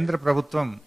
కేంద్ర ప్రభుత్వం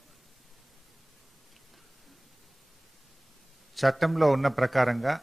చట్టంలో ఉన్న ప్రకారంగా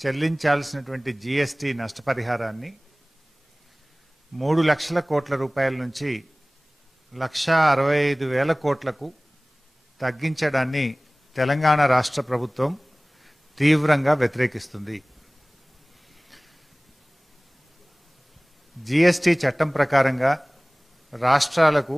చెల్లించాల్సినటువంటి జీఎస్టీ నష్టపరిహారాన్ని మూడు లక్షల కోట్ల రూపాయల నుంచి లక్ష అరవై ఐదు వేల కోట్లకు తగ్గించడాన్ని తెలంగాణ రాష్ట్ర ప్రభుత్వం తీవ్రంగా వ్యతిరేకిస్తుంది. జీఎస్టీ చట్టం ప్రకారంగా రాష్ట్రాలకు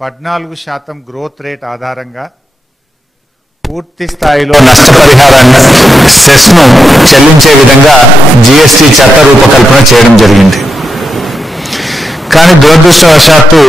పద్నాలుగు శాతం గ్రోత్ రేట్ ఆధారంగా పూర్తి స్థాయిలో నష్టపరిహారాన్ని సెస్ను చెల్లించే విధంగా జీఎస్టీ చట్ట రూపకల్పన చేయడం జరిగింది. కానీ దురదృష్టవశాత్తు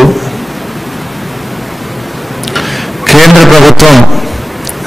కేంద్ర ప్రభుత్వం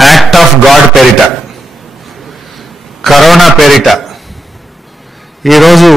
యాక్ట్ ఆఫ్ గాడ్ పేరిట కరోనా పేరిట ఈరోజు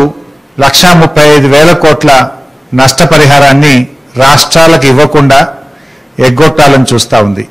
లక్షా ముప్పై ఐదు వేల కోట్ల నష్టపరిహారాన్ని రాష్ట్రాలకు ఇవ్వకుండా ఎగ్గొట్టాలని చూస్తూ ఉంది.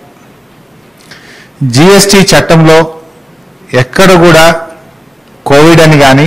జీఎస్టీ చట్టంలో ఎక్కడ కూడా కోవిడ్ అని కానీ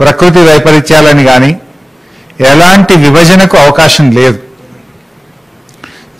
ప్రకృతి వైపరీత్యాలని కానీ ఎలాంటి విభజనకు అవకాశం లేదు.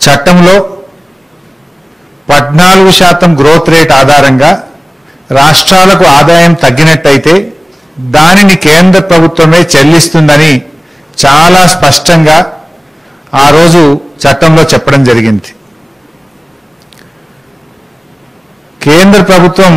చట్టంలో పద్నాలుగు శాతం గ్రోత్ రేట్ ఆధారంగా రాష్ట్రాలకు ఆదాయం తగ్గినట్టయితే దానిని కేంద్ర ప్రభుత్వమే చెల్లిస్తుందని చాలా స్పష్టంగా ఆ రోజు చట్టంలో చెప్పడం జరిగింది. కేంద్ర ప్రభుత్వం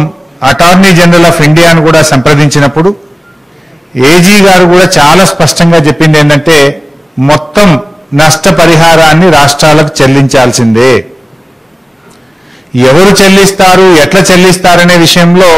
అటార్నీ జనరల్ ఆఫ్ ఇండియాను కూడా సంప్రదించినప్పుడు ఏజీ గారు కూడా చాలా స్పష్టంగా చెప్పింది ఏంటంటే మొత్తం నష్టపరిహారాన్ని రాష్ట్రాలకు చెల్లించాల్సిందే. ఎవరు చెల్లిస్తారు ఎట్లా చెల్లిస్తారనే విషయంలో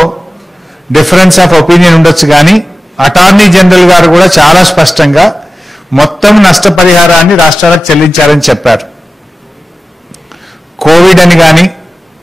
డిఫరెన్స్ ఆఫ్ ఒపీనియన్ ఉండొచ్చు కానీ అటార్నీ జనరల్ గారు కూడా చాలా స్పష్టంగా మొత్తం నష్టపరిహారాన్ని రాష్ట్రాలకు చెల్లించాలని చెప్పారు. కోవిడ్ అని కానీ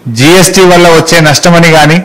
జీఎస్టీ వల్ల వచ్చే నష్టమని కానీ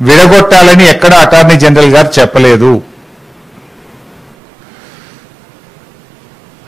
విడగొట్టాలని ఎక్కడ అటార్నీ జనరల్ గారు చెప్పలేదు.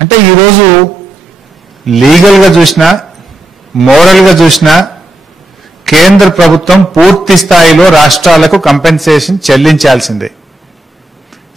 అంటే ఈరోజు లీగల్గా చూసినా మోరల్గా చూసినా కేంద్ర ప్రభుత్వం పూర్తి స్థాయిలో రాష్ట్రాలకు కంపెన్సేషన్ చెల్లించాల్సిందే.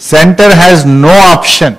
Centre has no option.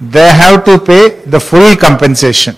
They have to pay the full compensation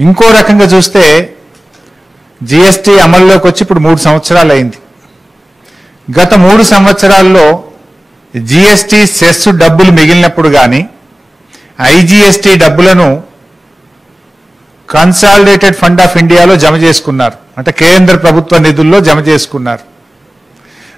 ఇంకో రకంగా చూస్తే జిఎస్టీ అమల్లోకి వచ్చి ఇప్పుడు మూడు సంవత్సరాలు అయింది గత మూడు సంవత్సరాల్లో జిఎస్టీ సెస్ డబ్బులు మిగిలినప్పుడు కానీ ఐజిఎస్టీ డబ్బులను కన్సాలిడేటెడ్ ఫండ్ ఆఫ్ ఇండియాలో జమ చేసుకున్నారు. అంటే కేంద్ర ప్రభుత్వ నిధుల్లో జమ చేసుకున్నారు.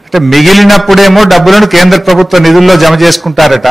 అంటే మిగిలినప్పుడేమో డబ్బులను కేంద్ర ప్రభుత్వ నిధుల్లో జమ చేసుకుంటారట.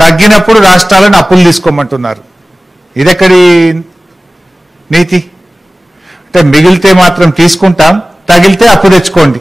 తగ్గినప్పుడు రాష్ట్రాలను అప్పులు తీసుకోమంటున్నారు. ఇదెక్కడి నీతి? అంటే మిగిలితే మాత్రం తీసుకుంటాం తగిలితే అప్పు తెచ్చుకోండి.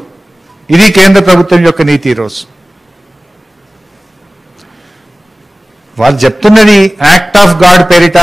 ఇది కేంద్ర ప్రభుత్వం యొక్క నీతి ఈరోజు. వాళ్ళు చెప్తున్నది యాక్ట్ ఆఫ్ గాడ్ పేరిట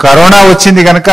కరోనా వచ్చింది కనుక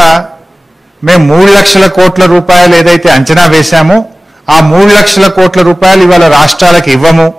మేము మూడు లక్షల కోట్ల రూపాయలు ఏదైతే అంచనా వేశామో ఆ మూడు లక్షల కోట్ల రూపాయలు ఇవాళ రాష్ట్రాలకు ఇవ్వము.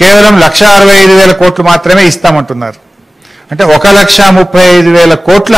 కేవలం లక్ష అరవై ఐదు వేల కోట్లు మాత్రమే ఇస్తామంటున్నారు. అంటే ఒక లక్ష ముప్పై ఐదు వేల కోట్ల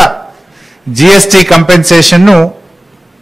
జిఎస్టీ కంపెన్సేషన్ను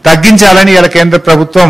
తగ్గించాలని ఇలా కేంద్ర ప్రభుత్వం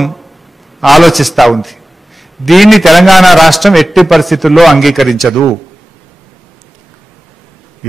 ఆలోచిస్తూ ఉంది. దీన్ని తెలంగాణ రాష్ట్రం ఎట్టి పరిస్థితుల్లో అంగీకరించదు.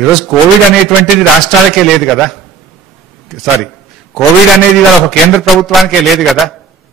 ఈరోజు కోవిడ్ అనేటువంటిది రాష్ట్రాలకే లేదు కదా. సారీ కోవిడ్ అనేది ఒక కేంద్ర ప్రభుత్వానికే లేదు కదా.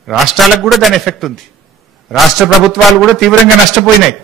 రాష్ట్రాలకు కూడా దాని ఎఫెక్ట్ ఉంది. రాష్ట్ర ప్రభుత్వాలు కూడా తీవ్రంగా నష్టపోయినాయి.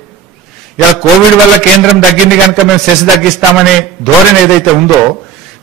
ఇలా కోవిడ్ వల్ల కేంద్రం తగ్గింది కనుక మేము సెస్ తగ్గిస్తామనే ధోరణి ఏదైతే ఉందో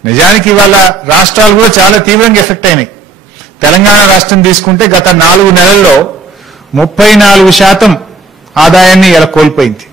నిజానికి ఇవాళ రాష్ట్రాలు కూడా చాలా తీవ్రంగా ఎఫెక్ట్ అయినాయి. తెలంగాణ రాష్ట్రం తీసుకుంటే గత నాలుగు నెలల్లో ముప్పై నాలుగు శాతం ఆదాయాన్ని ఇలా కోల్పోయింది.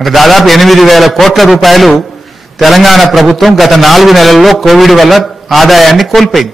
అంటే దాదాపు ఎనిమిది వేల కోట్ల రూపాయలు తెలంగాణ ప్రభుత్వం గత నాలుగు నెలల్లో కోవిడ్ వల్ల ఆదాయాన్ని కోల్పోయింది.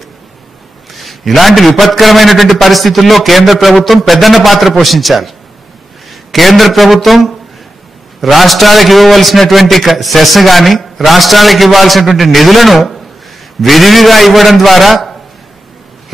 ఇలాంటి విపత్కరమైనటువంటి పరిస్థితుల్లో కేంద్ర ప్రభుత్వం పెద్దన్న పాత్ర పోషించాలి. కేంద్ర ప్రభుత్వం రాష్ట్రాలకు ఇవ్వవలసినటువంటి సెస్ కానీ రాష్ట్రాలకు ఇవ్వాల్సినటువంటి నిధులను విరివిగా ఇవ్వడం ద్వారా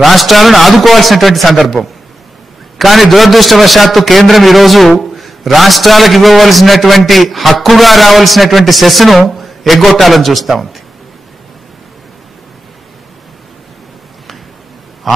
రాష్ట్రాలను ఆదుకోవాల్సినటువంటి సందర్భం. కానీ దురదృష్టవశాత్తు కేంద్రం ఈరోజు రాష్ట్రాలకు ఇవ్వవలసినటువంటి హక్కుగా రావాల్సినటువంటి సెస్ను ఎగ్గొట్టాలని చూస్తా ఉంది.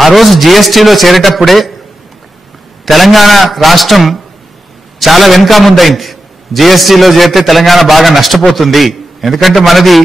ఆ రోజు జీఎస్టీలో చేరేటప్పుడే తెలంగాణ రాష్ట్రం చాలా వెనుక ముందైంది. జిఎస్టీలో చేరితే తెలంగాణ బాగా నష్టపోతుంది. ఎందుకంటే మనది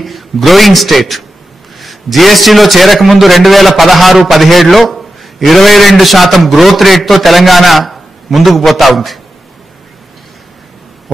గ్రోయింగ్ స్టేట్ జిఎస్టీలో చేరకముందు రెండు వేల పదహారు పదిహేడులో ఇరవై రెండు శాతం గ్రోత్ రేట్తో తెలంగాణ ముందుకు పోతా ఉంది.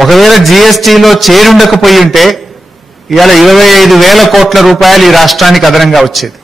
ఒకవేళ జిఎస్టీలో చేరుండకపోయి ఉంటే ఇవాళ ఇరవై ఐదు వేల కోట్ల రూపాయలు ఈ రాష్ట్రానికి అదనంగా వచ్చేది.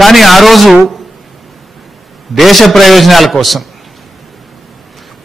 కానీ ఆ రోజు దేశ ప్రయోజనాల కోసం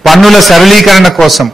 పన్నుల సరళీకరణ కోసం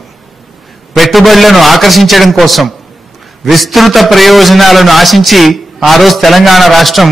పెట్టుబడులను ఆకర్షించడం కోసం విస్తృత ప్రయోజనాలను ఆశించి ఆ రోజు తెలంగాణ రాష్ట్రం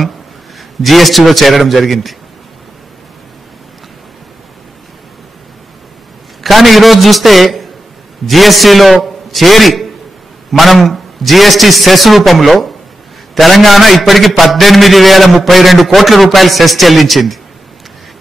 జీఎస్టీలో చేరడం జరిగింది. కానీ ఈరోజు చూస్తే జీఎస్టీలో చేరి మనం జీఎస్టీ సెస్ రూపంలో తెలంగాణ ఇప్పటికి పద్దెనిమిది వేల ముప్పై రెండు కోట్ల రూపాయలు సెస్ చెల్లించింది.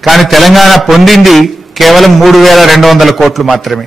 కానీ తెలంగాణ పొందింది కేవలం మూడు వేల రెండు వందల కోట్లు మాత్రమే.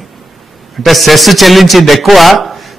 అంటే సెస్ చెల్లించింది ఎక్కువ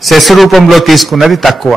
సెస్ రూపంలో తీసుకున్నది తక్కువ.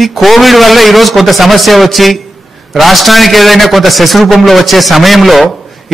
ఈ కోవిడ్ వల్ల ఈరోజు కొంత సమస్య వచ్చి రాష్ట్రానికి ఏదైనా కొంత సెస్ రూపంలో వచ్చే సమయంలో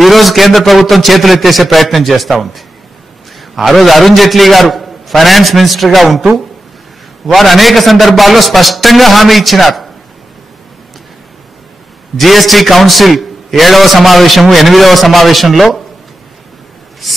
ఈరోజు కేంద్ర ప్రభుత్వం చేతులు ఎత్తేసే ప్రయత్నం చేస్తూ ఉంది. ఆ రోజు అరుణ్ జైట్లీ గారు ఫైనాన్స్ మినిస్టర్గా ఉంటూ వారు అనేక సందర్భాల్లో స్పష్టంగా హామీ ఇచ్చినారు. జీఎస్టీ కౌన్సిల్ ఏడవ సమావేశము ఎనిమిదవ సమావేశంలో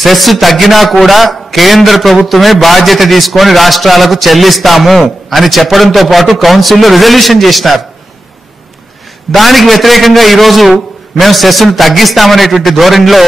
సెస్ తగ్గినా కూడా కేంద్ర ప్రభుత్వమే బాధ్యత తీసుకొని రాష్ట్రాలకు చెల్లిస్తాము అని చెప్పడంతో పాటు కౌన్సిల్లో రిజల్యూషన్ చేసినారు. దానికి వ్యతిరేకంగా ఈరోజు మేము సెస్సును తగ్గిస్తామనేటువంటి ధోరణిలో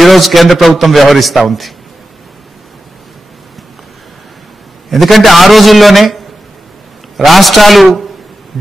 ఈరోజు కేంద్ర ప్రభుత్వం వ్యవహరిస్తా ఉంది. ఎందుకంటే ఆ రోజుల్లోనే రాష్ట్రాలు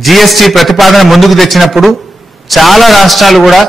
జీఎస్టీ ప్రతిపాదన ముందుకు తెచ్చినప్పుడు చాలా రాష్ట్రాలు కూడా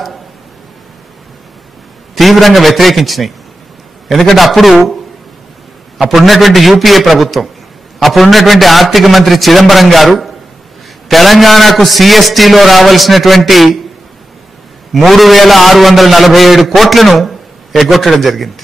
తీవ్రంగా వ్యతిరేకించినాయి. ఎందుకంటే అప్పుడు అప్పుడున్నటువంటి యూపీఏ ప్రభుత్వం అప్పుడున్నటువంటి ఆర్థిక మంత్రి చిదంబరం గారు తెలంగాణకు సిఎస్టీలో రావాల్సినటువంటి మూడు వేల ఆరు వందల నలభై ఏడు కోట్లను ఎగ్గొట్టడం జరిగింది.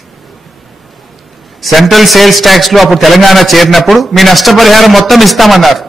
సెంట్రల్ సేల్స్ ట్యాక్స్లో అప్పుడు తెలంగాణ చేరినప్పుడు మీ నష్టపరిహారం మొత్తం ఇస్తామన్నారు.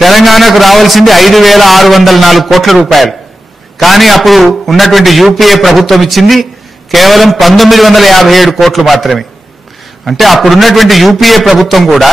తెలంగాణకు రావాల్సింది ఐదు వేల ఆరు వందల నాలుగు కోట్ల రూపాయలు. కానీ అప్పుడు ఉన్నటువంటి యూపీఏ ప్రభుత్వం ఇచ్చింది కేవలం పంతొమ్మిది వందల యాభై ఏడు కోట్లు మాత్రమే. అంటే అప్పుడున్నటువంటి యూపీఏ ప్రభుత్వం కూడా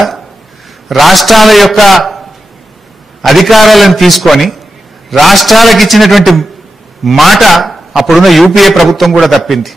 రాష్ట్రాల యొక్క అధికారాలను తీసుకొని రాష్ట్రాలకు ఇచ్చినటువంటి మాట అప్పుడున్న యూపీఏ ప్రభుత్వం కూడా తప్పింది.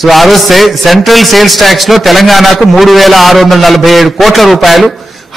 సో ఆ రోజు సెంట్రల్ సేల్స్ ట్యాక్స్లో తెలంగాణకు మూడు వేల ఆరు వందల నలభై ఏడు కోట్ల రూపాయలు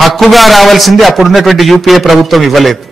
హక్కుగా రావాల్సింది అప్పుడున్నటువంటి యూపీఏ ప్రభుత్వం ఇవ్వలేదు.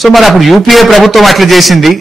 సో మరి అప్పుడు యూపీఏ ప్రభుత్వం అట్లా చేసింది.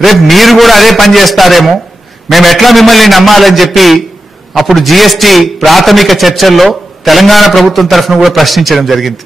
రేపు మీరు కూడా అదే పని చేస్తారేమో? మేము ఎట్లా మిమ్మల్ని నమ్మాలని చెప్పి అప్పుడు జీఎస్టీ ప్రాథమిక చర్చల్లో తెలంగాణ ప్రభుత్వం తరఫున కూడా ప్రశ్నించడం జరిగింది.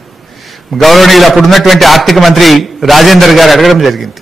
గౌరవనీయులు అప్పుడున్నటువంటి ఆర్థిక మంత్రి రాజేందర్ గారు అడగడం జరిగింది.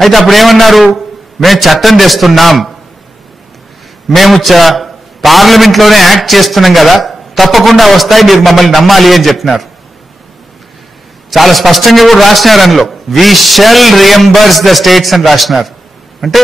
అయితే అప్పుడు ఏమన్నారు? మేము చట్టం తెస్తున్నాం. మేము చ- పార్లమెంట్లోనే యాక్ట్ చేస్తున్నాం కదా. తప్పకుండా వస్తాయి మీరు మమ్మల్ని నమ్మాలి అని చెప్పినారు. చాలా స్పష్టంగా కూడా రాసినారు అందులో. We shall reimburse the states అని రాసినారు. అంటే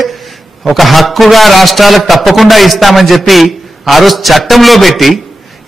ఒక హక్కుగా రాష్ట్రాలకు తప్పకుండా ఇస్తామని చెప్పి ఆ రోజు చట్టంలో పెట్టి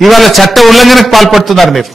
ఇవాళ చట్ట ఉల్లంఘనకు పాల్పడుతున్నారు మీరు.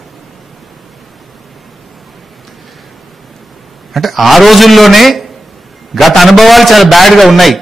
అంటే ఆ రోజుల్లోనే గత అనుభవాలు చాలా బ్యాడ్గా ఉన్నాయి.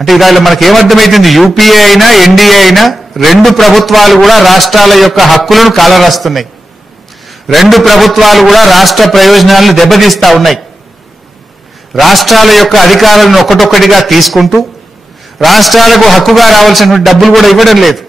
అంటే ఇవాళ మనకి ఏమర్థమైతుంది యూపీఏ అయినా ఎన్డీఏ అయినా రెండు ప్రభుత్వాలు కూడా రాష్ట్రాల యొక్క హక్కులను కాలరాస్తున్నాయి. రెండు ప్రభుత్వాలు కూడా రాష్ట్ర ప్రయోజనాలను దెబ్బతీస్తా ఉన్నాయి. రాష్ట్రాల యొక్క అధికారాలను ఒకటొక్కటిగా తీసుకుంటూ రాష్ట్రాలకు హక్కుగా రావాల్సినటువంటి డబ్బులు కూడా ఇవ్వడం లేదు.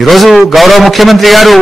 ఈరోజు గౌరవ ముఖ్యమంత్రి గారు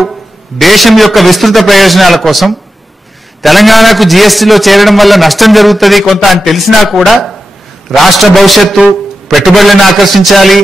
దేశం యొక్క విస్తృత ప్రయోజనాల కోసం తెలంగాణకు జీఎస్టీలో చేరడం వల్ల నష్టం జరుగుతుంది కొంత అని తెలిసినా కూడా రాష్ట్ర భవిష్యత్తు పెట్టుబడులను ఆకర్షించాలి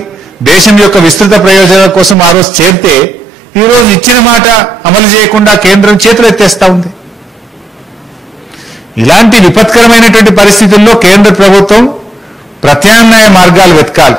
దేశం యొక్క విస్తృత ప్రయోజనాల కోసం ఆ రోజు చేరితే ఈ రోజు ఇచ్చిన మాట అమలు చేయకుండా కేంద్రం చేతులు ఎత్తేస్తా ఉంది. ఇలాంటి విపత్కరమైనటువంటి పరిస్థితుల్లో కేంద్ర ప్రభుత్వం ప్రత్యామ్నాయ మార్గాలు వెతకాలి.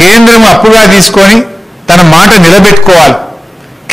కేంద్రం అప్పుగా తీసుకొని తన మాట నిలబెట్టుకోవాలి.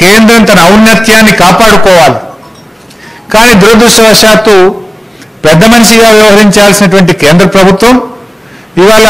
కేంద్రం తన ఔన్నత్యాన్ని కాపాడుకోవాలి. కానీ దురదృష్టవశాత్తు పెద్ద మనిషిగా వ్యవహరించాల్సినటువంటి కేంద్ర ప్రభుత్వం ఇవాళ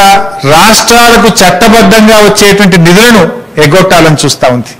రాష్ట్రాలకు చట్టబద్ధంగా వచ్చేటువంటి నిధులను ఎగ్గొట్టాలని చూస్తా ఉంది.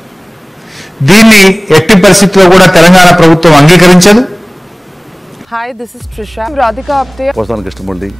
దీన్ని ఎట్టి పరిస్థితిలో కూడా తెలంగాణ ప్రభుత్వం అంగీకరించదు. Hi this is Trisha Radhika Apte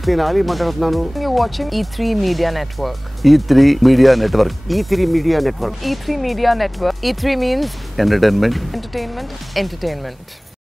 నేను ఆలి మాట్లాడుతున్నాను. You watching E three media network E three media network E three media network E three media network E three means entertainment entertainment entertainment